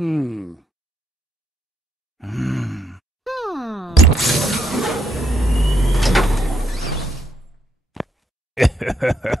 Hmm. Hmm. Hmm.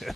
Hmm.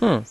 Hello?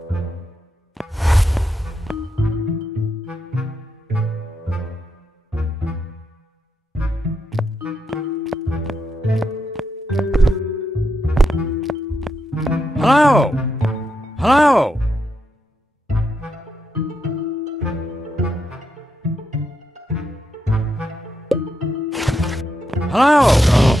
Hello? Oh.